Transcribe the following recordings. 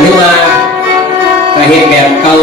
lần thứ ba và hiện đẹp câu,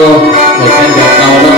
để khen đẹp câu đó.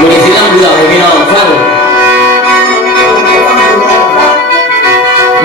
Một nghệ sĩ năm đường thì nào phăng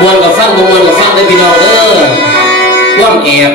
buồn cả phăng muôn cả phăng đây vì nào đó. Quan ẹp.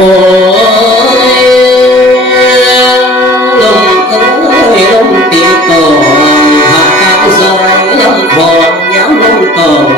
哦。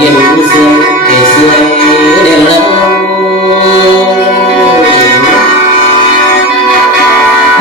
nhìn xương kề xương đèn lắm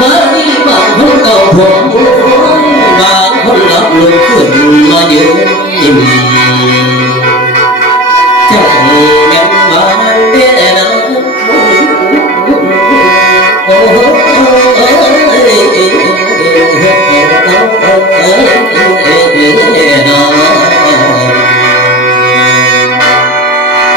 mới đi bằng hôn cầu hồn và hôn lọc lục quyền mà nhiều nhìn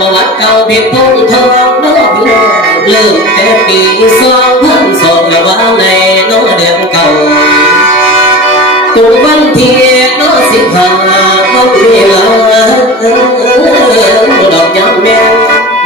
ประวัติเก่าเพียงพงทองน้องเริ่มแต่ปีสองพันสองแล้วว่าในน้อเดือนเก่าตุวันเที่น้อสิบห้าก็มีลาดอกยำแมว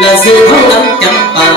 และซื้อทองลำจำปา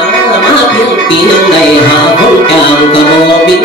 มาเพียงปีหนึ่งได้หาคนกลางกระบอบิน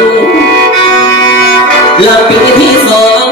และปีที่สอง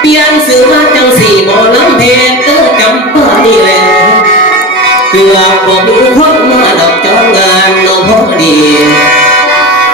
เปลี่ยนซื้อมาจังสี่บ่อน้ำเพชรจำปานี่แหละ là có bị hốt mà đọc cho ngàn nó hốt đi.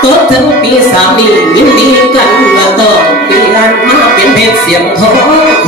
Tốt thân bị xa đi nhưng đi cần là tổ vì ăn má biến hết xiềng hố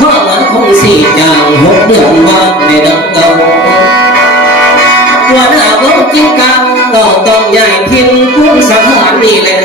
khó là không xì chàng hốt đường qua để đập đầu. Quán ở bóng chiếc cao đầu tông nhảy thiên cũng sáng hẳn đi lên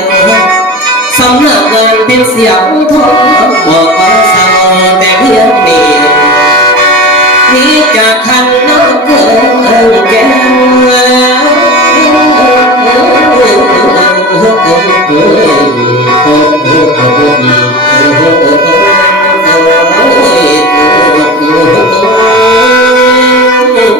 sống là gần bên xiềng thôi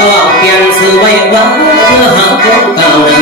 ต้อเปลี่ยนสื่อไว้ว่าเพื่อหาคนเก่านะ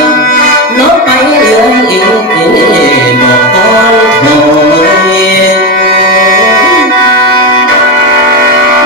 น้องไปเรื่องอีกบอกต้อนโทร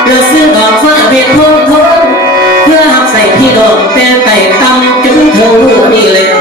เราซื้ออกฟ้าเพชรพงทนเพื่อหักใส่พี่ดอกแต่ไต่ตำจนเธอรู้นี่แล้ว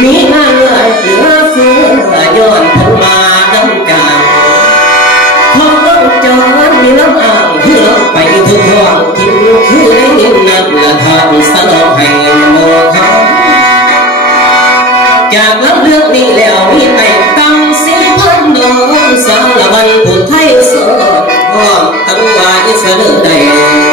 มีหน้าเลือเหลือเฟือย้อนผมมาดำกาทองรถจอดมีน้ำอ่างคือไปทุกห้อง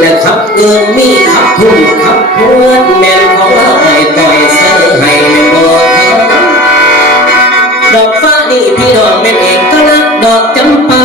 และขับเกินมีขับพุ่งขับพวนแม่นของเราให้ต่อยเสอให้แม่นบ่ทันดอกฟ้านี่พี่ดอกเป็นเองกลักดอกจำปา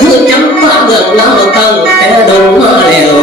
คือจำปาเมืองเราตั้งแต่ดนมาแล้ว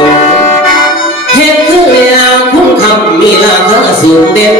เพชรคือเรียคุ้มคำมีราคาสูงเด่น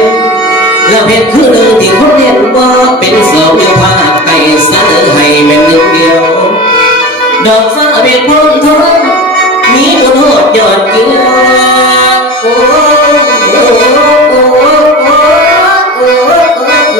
และเพชรคือหนึ่งที่คนเรียนว่าเป็นสองเดียวภาคไก่เสนอให้แม่นหนึ่งเดียว được dân ở miền thôn thôn mỹ tuấn hột nhợt kia Hãy subscribe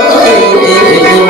cho kênh Ghiền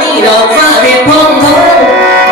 Mì Gõ Để không bỏ lỡ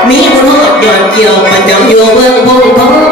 những video hấp dẫn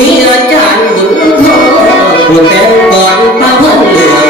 นี้อาจารย์หญิงทองแต่ก่อนป้าเพิ่งเหลือง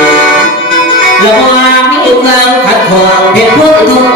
แล้วมีเมืองขัดขวางเพชรพุ่งทอง